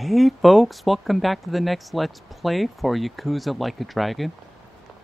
Hey folks, welcome back to the next Let's Play for Yakuza Like a Dragon.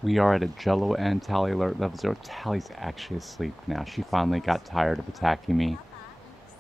We are at a Jello and Tally alert level 0. Tally's actually asleep now. She finally got tired of attacking me.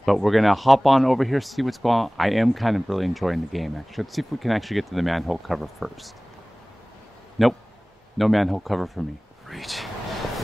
But we're going to hop on over here, see what's going on. I am kind of really enjoying the game, actually. Let's see if we can actually get to the manhole cover first. Nope. No manhole cover for me. Great.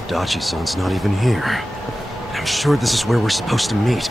Dachi-san's not even here. And I'm sure this is where we're supposed to meet.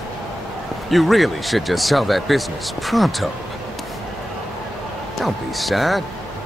You really should just sell that business pronto. Don't be sad.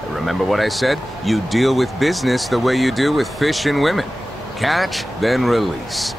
Remember what I said? You deal with business the way you do with fish and women. Catch, then release.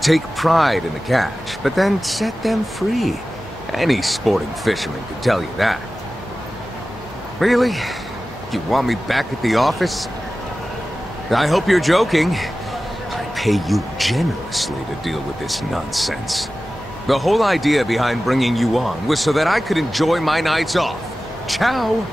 Take pride in the catch, but then set them free. Any sporting fisherman could tell you that. Really? You want me back at the office? I hope you're joking. I pay you generously to deal with this nonsense. The whole idea behind bringing you on was so that I could enjoy my nights off. Ciao.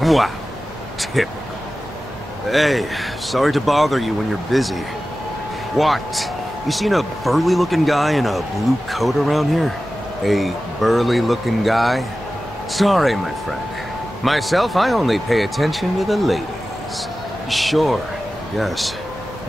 Wow. Typical. Hey, sorry to bother you when you're busy. What? You seen a burly-looking guy in a blue coat around here? A burly-looking guy? Sorry, my friend. Myself, I only pay attention to the ladies. Sure, yes.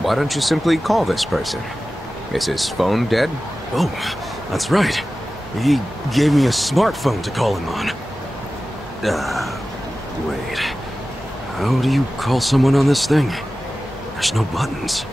Why don't you simply call this person? Is his phone dead? Oh, that's right. He gave me a smartphone to call him on. Uh, wait. How do you call someone on this thing? There's no buttons.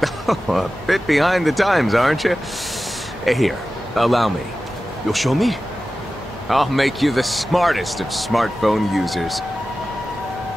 a bit behind the times, aren't you? Here, allow me. You'll show me? I'll make you the smartest of smartphone users.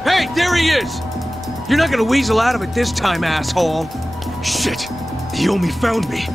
Hey, there he is! You're not gonna weasel out of it this time, asshole! Shit! He only found me!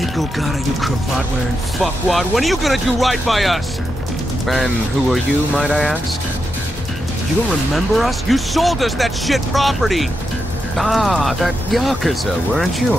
Huh? Nick Ogata, you cravat-wearing fuckwad, when are you gonna do right by us? And who are you, might I ask? You don't remember us? You sold us that shit property! Ah, that Yakuza, weren't you?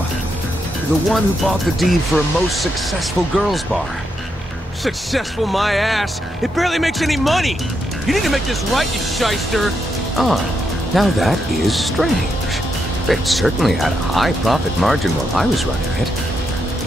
The one who bought the deed for a most successful girls' bar. Successful my ass! It barely makes any money! You need to make this right, you shyster! Ah, now that is strange. It certainly had a high profit margin while I was running it.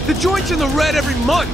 The joint's in the red every month!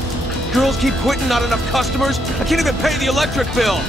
Girls keep quitting, not enough customers. I can't even pay the electric bill!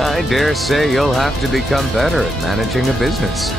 I dare say you'll have to become better at managing a business.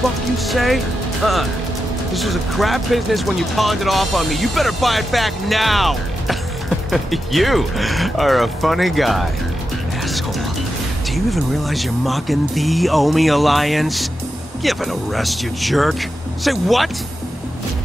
Fuck you say? Uh, this was a crap business when you pawned it off on me. You better buy it back now! you are a funny guy. Asshole. Do you even realize you're mocking the Omi Alliance? Give it a rest, you jerk. Say what?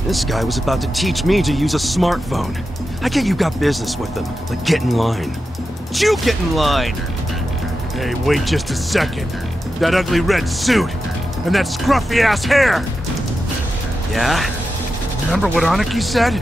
This guy was about to teach me to use a smartphone. I get you got business with him, but get in line. You get in line! Hey, wait just a second. That ugly red suit, and that scruffy-ass hair! Yeah? Remember what Aniki said?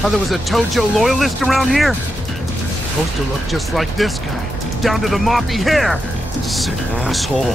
How there was a Tojo loyalist around here? Supposed to look just like this guy, down to the moppy hair! Sick asshole.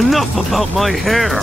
Enough about my hair!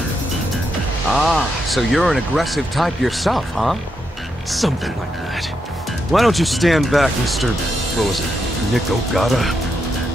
Ah, so you're an aggressive type yourself, huh? Something like that. Why don't you stand back, Mr. What was it? Nick Ogata?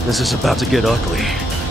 This is about to get ugly.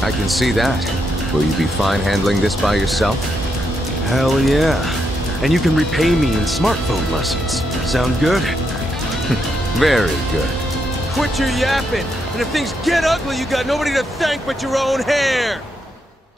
I can see that. Will you be fine handling this by yourself? Hell yeah. And you can repay me in smartphone lessons. Sound good? Very good. Quit your yapping! And if things get ugly, you got nobody to thank but your own hair!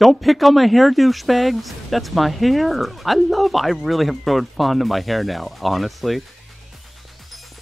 Don't pick on my hair, douchebags. That's my hair. I love. I really have grown fond of my hair now. Honestly,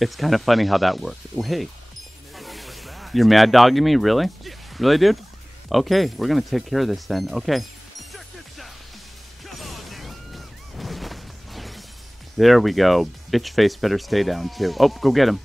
it's kind of funny how that works. Oh, hey, you're mad dogging me, really? Really, dude? Okay, we're gonna take care of this then. Okay. There we go. Bitch face better stay down too. Oh, go get him.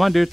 Come on, dude.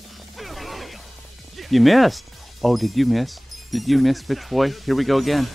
You missed. Oh, did you miss? Did you miss, bitch boy? Here we go again.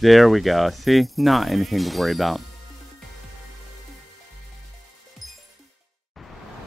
There we go. See? Not anything to worry about.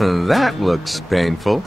that looks painful.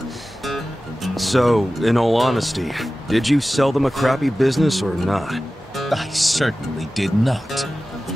So, in all honesty, did you sell them a crappy business or not? I certainly did not.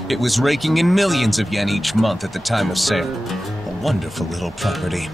It was raking in millions of yen each month at the time of sale. A wonderful little property.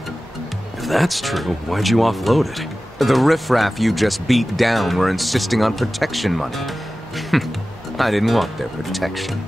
If that's true, why'd you offload it? The riffraff you just beat down were insisting on protection money. I didn't want their protection.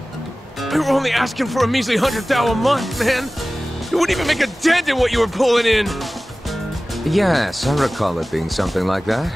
We were only asking for a measly hundred thou a month, man. It wouldn't even make a dent in what you were pulling in. Yes, I recall it being something like that.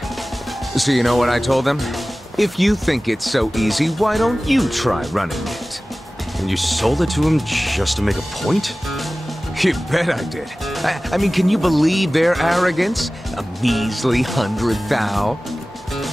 So you know what I told them? If you think it's so easy, why don't you try running it? And you sold it to him just to make a point? You bet I did. I, I mean, can you believe their arrogance? A measly hundred thou?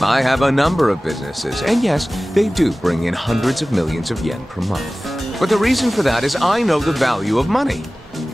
I have a number of businesses, and yes, they do bring in hundreds of millions of yen per month. But the reason for that is I know the value of money.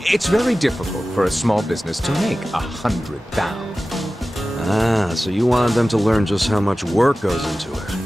It's very difficult for a small business to make a hundred thousand. Ah, so you wanted them to learn just how much work goes into it.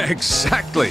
Exactly.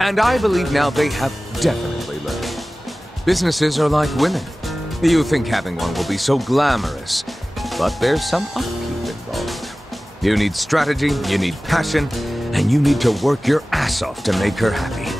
And I believe now they have definitely learned. Businesses are like women. You think having one will be so glamorous, but there's some upkeep involved. You need strategy, you need passion, and you need to work your ass off to make her happy.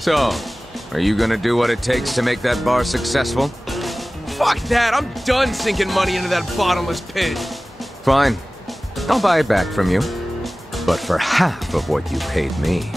So, are you gonna do what it takes to make that bar successful? Fuck that, I'm done sinking money into that bottomless pit. Fine. I'll buy it back from you. But for half of what you paid me.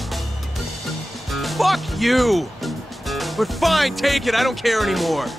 Fuck you! But fine, take it, I don't care anymore.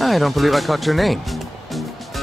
I don't believe I caught your name.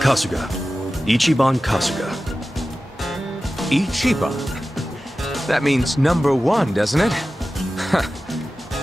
Kasuga. Ichiban Kasuga. Ichiban. That means number one, doesn't it?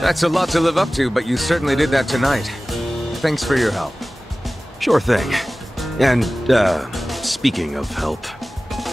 That's a lot to live up to, but you certainly did that tonight. Thanks for your help. Sure thing. And, uh, speaking of help,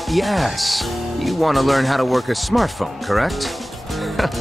Yes, you want to learn how to work a smartphone, correct?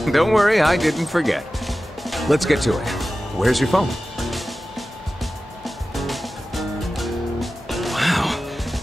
Don't worry, I didn't forget. Let's get to it. Where's your phone?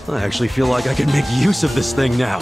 I actually feel like I can make use of this thing now.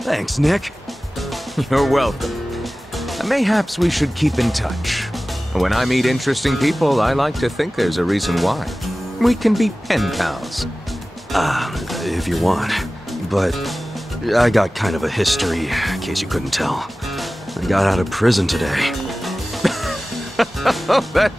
Thanks, Nick. You're welcome. Mayhaps we should keep in touch. When I meet interesting people, I like to think there's a reason why. We can be pen pals. Ah, if you want. But I got kind of a history, in case you couldn't tell. I got out of prison today. that,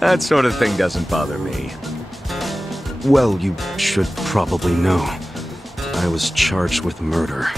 that sort of thing doesn't bother me. Well, you should probably know. I was charged with murder.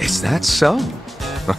Is that so?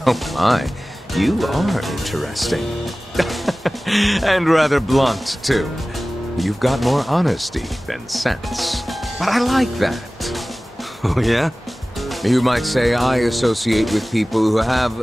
Oh my, you are interesting. and rather blunt, too. You've got more honesty than sense. But I like that. Oh, yeah? You might say I associate with people who have,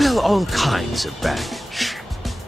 well, all kinds of baggage.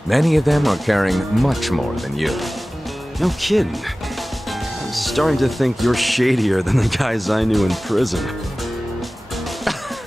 Many of them are carrying much more than you. No kidding. I'm starting to think you're shadier than the guys I knew in prison.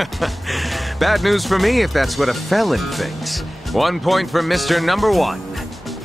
Bad news for me if that's what a felon thinks. One point for Mr. Number One.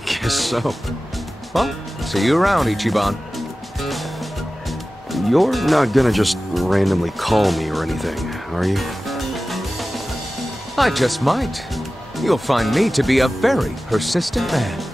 Guess so. Well, see you around, Ichiban. You're not gonna just randomly call me or anything, are you? I just might. You'll find me to be a very persistent man.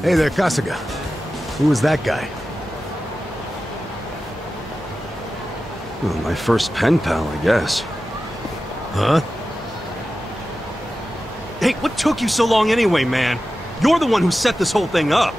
Hey there, Kasuga. Who was that guy? Well, my first pen pal, I guess. Huh? Hey, what took you so long anyway, man? You're the one who set this whole thing up.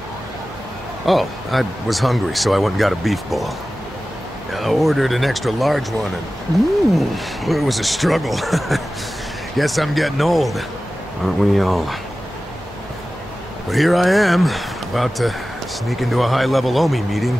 Oh, I was hungry, so I went and got a beef ball. I ordered an extra large one, and ooh, it was a struggle. Guess I'm getting old. Aren't we all? But here I am, about to sneak into a high-level OMI meeting.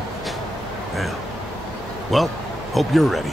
Yeah. Well, hope you're ready.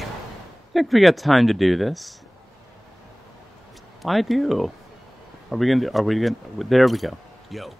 think we got time to do this. I do. Are we gonna? Do, are we gonna? There we go. Yo.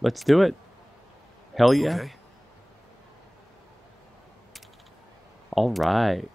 Let's do it. Hell yeah! Okay. All right.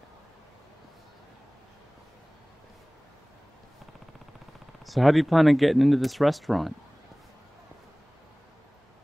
So how do you plan on getting into this restaurant?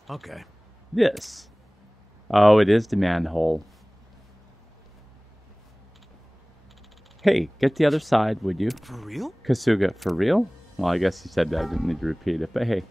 Okay. This. Oh, it is the manhole. Hey, get the other side, would you? For real? Kasuga, for real? Well, I guess he said that. I didn't need to repeat it, but hey.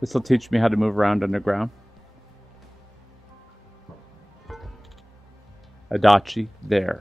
This will teach me how to move around underground. Adachi, there.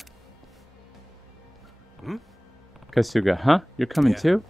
Kasuga, huh? You're coming Yeah. too?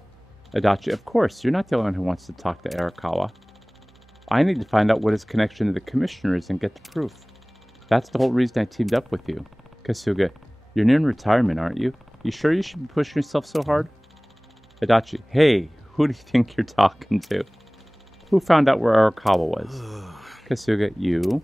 Adachi, of course. You're not the only one who wants to talk to Arakawa. I need to find out what his connection to the commissioner is and get the proof. That's the whole reason I teamed up with you. Kasuga, you're nearing retirement, aren't you? You sure you should be pushing yourself so hard? Adachi, hey, who do you think you're talking to? Who found out where Arakawa was? Kasuga, you.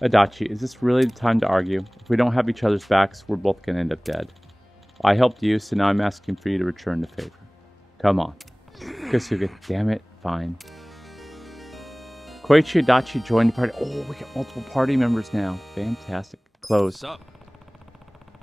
Adachi, is this really the time to argue? If we don't have each other's backs, we're both gonna end up dead. I helped you, so now I'm asking for you to return the favor. Come on. Kasuga, damn it, fine. Koichi Adachi joined the party. Oh, we got multiple party members now. Fantastic. Close. What's up?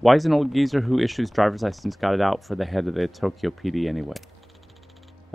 Why is an old geezer who issues driver's license got it out for the head of the Tokyo PD anyway?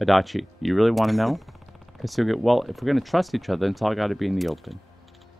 Adachi, you really want to know? Kasuga, well, if we're going to trust each other, then it's all got to be in the open.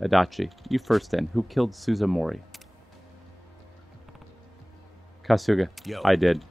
Adachi, you first then. Who killed Suzumori? Kasuga, Yo. I did.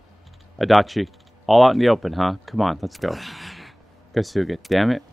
Adachi, all out in the open, huh? Come on, let's go. Kasuga, damn it.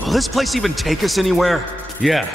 Will this place even take us anywhere? Yeah,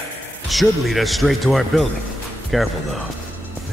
should lead us straight to our building. Careful though.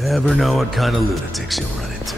Never know what kind of lunatics you'll run into.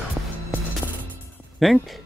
think.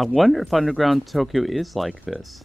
I wonder if Underground Tokyo is like this.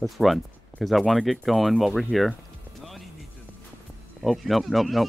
Let's run, because I want to get going while we're here. Oh, nope, nope, nope.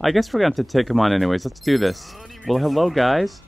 I guess we're going to have to take him on anyways. Let's do this. Well, hello, guys.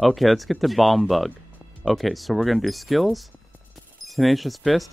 Okay, let's get to Bomb Bug. Okay, so we're going to do skills, Tenacious Fist,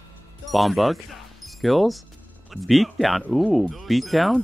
Bomb Bug, skills, Beatdown. Ooh, Beatdown?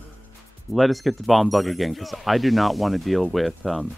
Let us get to Bomb Bug again, because I do not want to deal with... Um,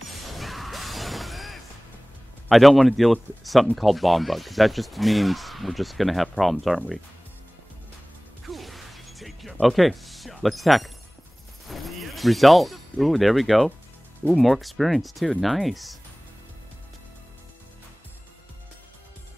I don't want to deal with something called Bomb Bug, because that just means we're just going to have problems, aren't we? Okay, let's attack. Result. Ooh, there we go. Ooh, more experience too. Nice.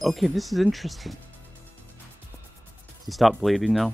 Okay, this is interesting. Does he stop bleeding now?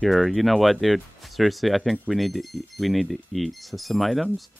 Here, you know what, dude? Seriously, I think we need to eat. We need to eat. So some items.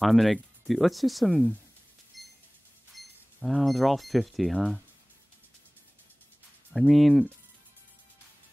I'm gonna do. Let's do some. Oh, they're all 50, huh? I mean,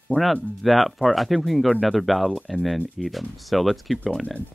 we're not that far. I think we can go to another battle and then eat them. So let's keep going then.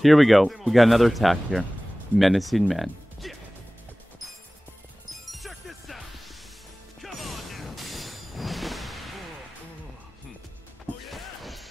Here we go. We got another attack here. Menacing men.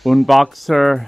Unboxer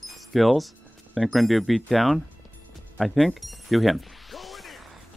skills. think we're gonna do a beat down. I think. Do him.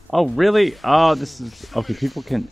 Oh really? Oh this is okay, people can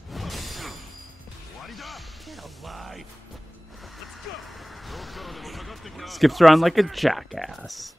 Skips around like a jackass.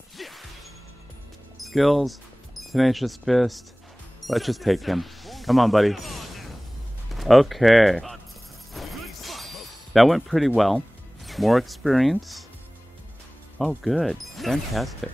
Skills, tenacious fist. Let's just take him. Come on, buddy. Okay. That went pretty well. More experience. Oh, good. Fantastic.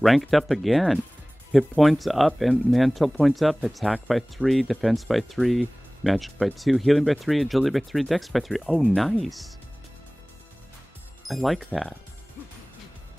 Ranked up again. Hit points up and mantle points up. Attack by 3, defense by 3, magic by 2, healing by 3, agility by 3, dex by 3. Oh, nice. I like that.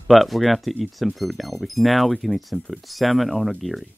But we're going to have to eat some food now. We can, now we can eat some food. Salmon onigiri.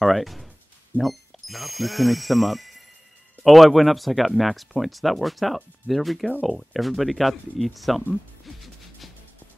All right. Nope. You can eat some up. Oh, I went up, so I got max points. So That works out. There we go. Everybody got to eat something.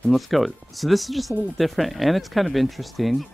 And let's go. So this is just a little different, and it's kind of interesting.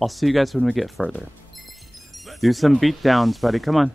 I'll see you guys when we get further. Do some beatdowns, buddy. Come on.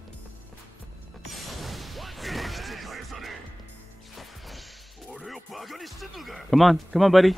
Come on. Come on, buddy.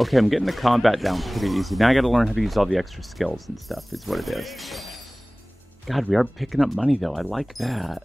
Okay, I'm getting the combat down pretty easy. Now I gotta learn how to use all the extra skills and stuff, is what it is. God, we are picking up money, though. I like that.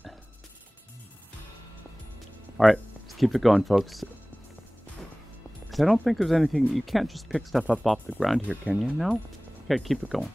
Alright, let's keep it going, folks. Because I don't think there's anything... You can't just pick stuff up off the ground here, can you? No? Okay, keep it going.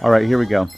Alright, here we go.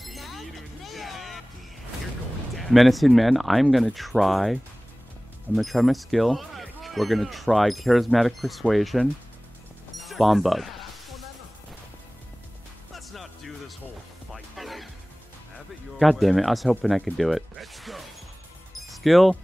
Menacing Men. I'm going to try... I'm going to try my skill. We're going to try Charismatic Persuasion. Bomb Bug. do this whole fight Have it your God damn it, I was hoping I could do it. Skill,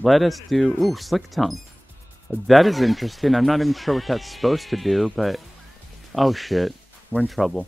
let us do... Ooh, Slick Tongue. That is interesting. I'm not even sure what that's supposed to do, but... Oh shit, we're in trouble.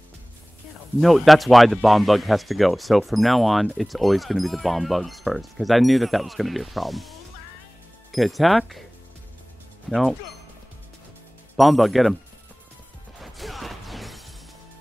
No, that's why the bomb bug has to go. So from now on, it's always going to be the bomb bugs first. Because I knew that that was going to be a problem. Okay, attack. No. Bomb bug, get him.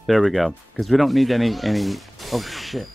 There we go. Because we don't need any, any... Oh, shit.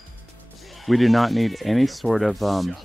We do not need any sort of, um...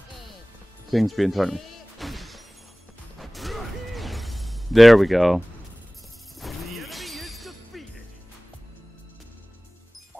Things being thrown at me. There we go.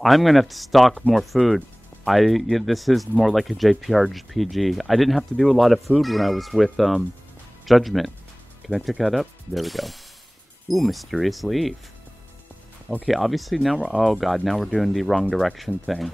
I'm gonna have to stock more food. I yeah, this is more like a JPRPG. I didn't have to do a lot of food when I was with um, Judgment. Can I pick that up? There we go. Ooh, mysterious leaf. Okay, obviously now we're oh god, now we're doing the wrong direction thing.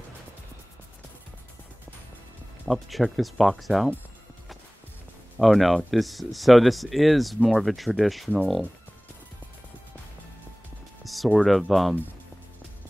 I'll check this box out. Oh no, this so this is more of a traditional sort of um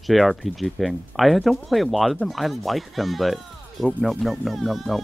JRPG thing. I don't play a lot of them. I like them, but oh nope, nope, nope, nope, nope.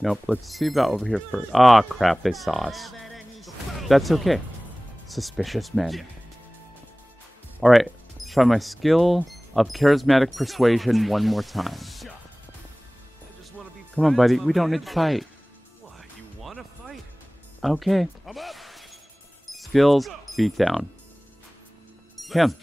Nope. Let's see about over here first. Ah, crap! They saw us. That's okay. Suspicious men. All right. Try my skill of charismatic persuasion one more time. Come on, buddy. We don't need to fight. Okay. Skills beat down. Him.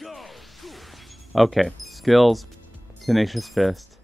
Okay. Skills. Tenacious fist.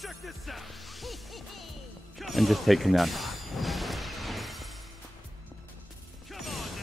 Check this out. and just take him down.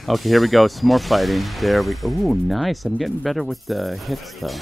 Okay, here we go. Some more fighting. There we go. Ooh, nice. I'm getting better with the hits, though.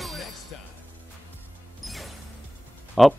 Oh.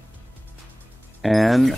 And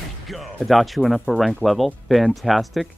Adachi went up a rank level. Fantastic.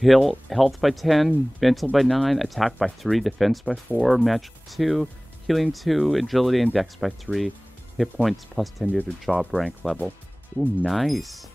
Heal, health by 10, mental by 9, attack by 3, defense by 4, magic 2, healing 2, agility and dex by 3, hit points plus 10 due to job rank level. Ooh, nice.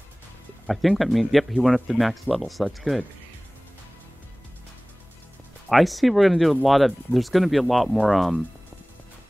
I think that means, yep, he went up to max level, so that's good. I see we're going to do a lot of, there's going to be a lot more, um,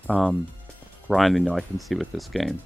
um, grinding, though, I can see with this game.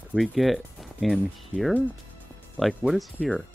Can we get in here? Like, what is here?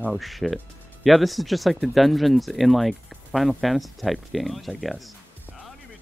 Oh, shit. Yeah, this is just like the dungeons in, like, Final Fantasy type games, I guess.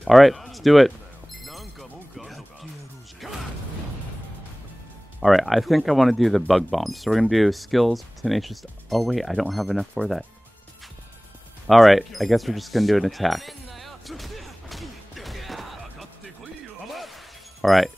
Alright, let's do it. Alright, I think I want to do the bug bomb. So we're going to do skills, tenacious. Oh, wait, I don't have enough for that. Alright, I guess we're just going to do an attack. Alright.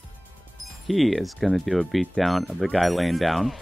He is going to do a beatdown of the guy laying down.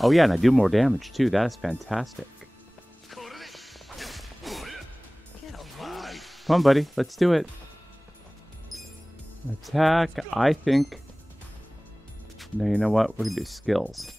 Oh, yeah, and I do more damage too. That is fantastic. Come on, buddy. Let's do it. Attack. I think. No, you know what? We're going to do skills.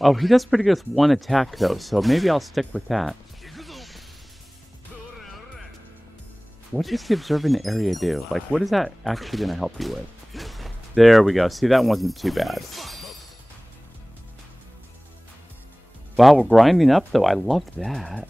Oh, he does pretty good with one attack, though, so maybe I'll stick with that. What does the observing area do? Like, what is that actually going to help you with? There we go. See, that wasn't too bad. Wow, we're grinding up, though. I love that.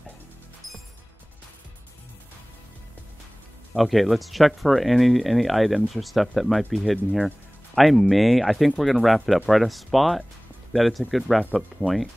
Okay, let's check for any any items or stuff that might be hidden here. I may. I think we're to wrap it up. We're at a spot that it's a good wrap-up point.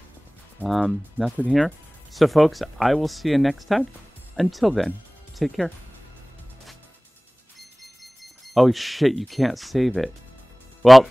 Um, nothing here. So, folks, I will see you next time. Until then, take care. Oh, shit, you can't save it. Well,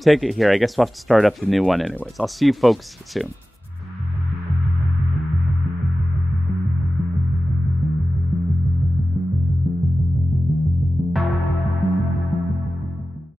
take it here. I guess we'll have to start up the new one anyways. I'll see you folks soon.